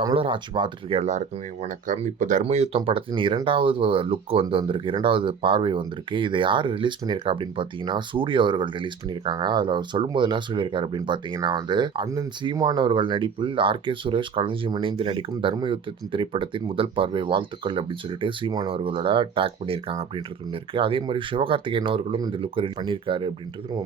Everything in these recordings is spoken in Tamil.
தமிழர் ஆட்சி பார்த்துட்டு இருக்க எல்லாருக்குமே வணக்கம். இப்போ தர்மயுத்தம் படத்தின் இரண்டாவது லுக் வந்து வந்திருக்கு இரண்டாவது பார்வை வந்திருக்கு. இதை யார் ரிலீஸ் பண்ணியிருக்கா அப்படின்னு பார்த்தீங்கன்னா சூரிய அவர்கள் ரிலீஸ் பண்ணியிருக்காங்க. அதில் அவர் சொல்லும்போது என்ன சொல்லியிருக்காரு அப்படின்னு பார்த்தீங்கன்னா வந்து அண்ணன் சீமான் அவர்கள் நடிப்பில் ஆர். கே. சுரேஷ் கலஞ்சி இணைந்து நடிக்கும் தர்மயுத்தத்தின் திரைப்படத்தின் முதல் பார்வை வாழ்த்துக்கள் அப்படின்னு சொல்லிட்டு சீமான் அவர்களோட டேக் பண்ணியிருக்காங்க அப்படின்றது ஒன்று இருக்குது அதே மாதிரி சிவகார்த்திகேயன் அவர்களும் இந்த லுக் பண்ணியிருக்காரு அப்படின்றது ரொம்ப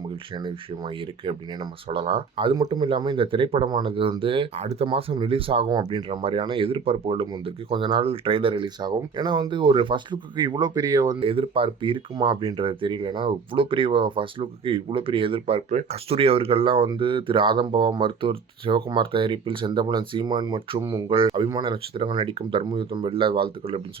மகிழ்ச்சியான விஷயமா இருக்குது அப்படின்னு நம்ம சொல்லலாம். அது மட்டும் இல்லாமல் இந்த திரைப்படமானது வந்து அடுத்த மாதம் ரிலீஸ் ஆகும் அப்படின்னு அப்படின்ற மாதிரியான எதிர்பார்ப்புகளும் வந்திருக்கு. கொஞ்ச நாள் ட்ரெய்லர் ரிலீஸ் ஆகும். ஏன்னா வந்து ஒரு ஃபர்ஸ்ட் லுக்கு இவ்வளோ பெரிய வந்து எதிர்பார்ப்பு இருக்குமா அப்படின்றது தெரியல. ஏன்னா இவ்வளோ பெரிய ஃபர்ஸ்ட் லுக்கு இவ்வளோ பெரிய எதிர்பார்ப்பு. கஸ்தூரி அவர்கள்லாம் வந்து திரு ஆதம்பவா மருத்துவர் சிவகுமார் தயாரிப்பில் செந்தமலன் சீமான் மற்றும் உங்கள் அபிமான நட்சத்திரங்கள் நடிக்கும் தர்மயுத்தம் வெள்ள வாழ்த்துக்கள் அப்படின்னு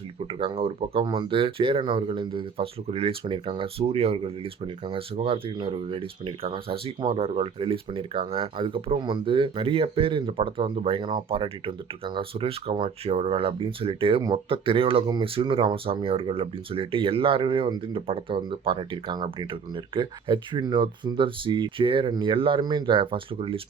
சொல்லி போட்டிருக்காங்க. ஒரு பக்கம் வந்து சேரன் அவர்கள் இந்த ஃபர்ஸ்ட் லுக் ரிலீஸ் பண்ணியிருக்காங்க. சூர்யா அவர்கள் ரிலீஸ் பண்ணியிருக்காங்க. சிவகார்த்திகேயன் அவர்கள் ரிலீஸ் பண்ணியிருக்காங்க. சசிகுமார் அவர்கள் ரிலீஸ் பண்ணியிருக்காங்க. அதுக்கப்புறம் வந்து நிறைய பேர் இந்த படத்தை வந்து பயங்கரமாக பாராட்டிட்டு வந்துட்டு இருக்காங்க சுரேஷ் கமாட்சி அவர்கள் அப்படின்னு சொல்லிட்டு மொத்த திரையுலகம் சீனு ராமசாமி அவர்கள் அப்படின்னு சொல்லிட்டு எல்லாருமே வந்து இந்த படத்தை வந்து பாராட்டியிருக்காங்க அப்படின்றது ஒன்று இருக்கு. ஹெச் வினோத் சுந்தர் சி சேரன் எல்லாருமே இந்த ஃபர்ஸ்ட் லுக் ரிலீஸ்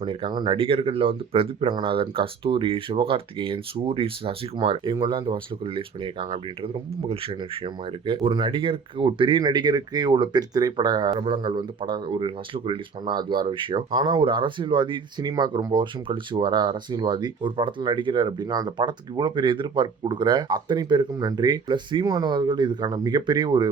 பண்ணியிருக்காங்க. நடிகர்களில் வந்து பிரதீப் ரங்கநாதன் கஸ்தூரி சிவகார்த்திகேயன் சூரி சசிகுமார் இவங்கெல்லாம் இந்த ஃபர்ஸ்ட் லுக் ரிலீஸ் பண்ணியிருக்காங்க அப்படின்றது ரொம்ப மகிழ்ச்சியான விஷயமா இருக்கு. ஒரு நடிகருக்கு ஒரு பெரிய நடிகருக்கு இவ்வளோ பெரிய திரைப்பட பிரபலங்கள் வந்து படம் ஒரு ஃபர்ஸ்ட் லுக் ரிலீஸ் பண்ணால் அது வேற விஷயம். ஆனால் ஒரு அரசியல்வாதி சினிமாக்கு ரொம்ப வருஷம் கழிச்சு வர அரசியல்வாதி ஒரு படத்தில் நடிக்கிற நடிக்கிறார் அப்படின்னா அந்த படத்துக்கு இவ்வளோ பெரிய எதிர்பார்ப்பு கொடுக்குற அத்தனை பேருக்கும் நன்றி. பிளஸ் சீமானவர்கள் இதுக்கான மிகப்பெரிய ஒரு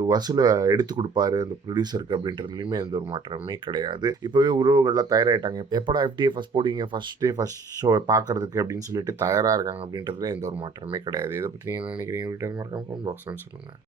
வசூலை எடுத்து கொடுப்பாரு அந்த ப்ரொடியூசருக்கு அப்படின்றதுலையுமே எந்த ஒரு மாற்றமே கிடையாது. இப்போவே உறவுகள்லாம் தயாராகிட்டாங்க எப்படா எஃப்டிஏ ஃபர்ஸ்ட் போடுவீங்க? ஃபர்ஸ்ட் டே ஃபர்ஸ்ட் ஷோ பார்க்குறதுக்கு அப்படின்னு சொல்லிட்டு தயாராக இருக்காங்க அப்படின்றதுல எந்த ஒரு மாற்றமே கிடையாது. இதை பற்றி நீங்கள் நினைக்கிறீங்க? மறக்காம பாக்ஸ் சொல்லுங்கள்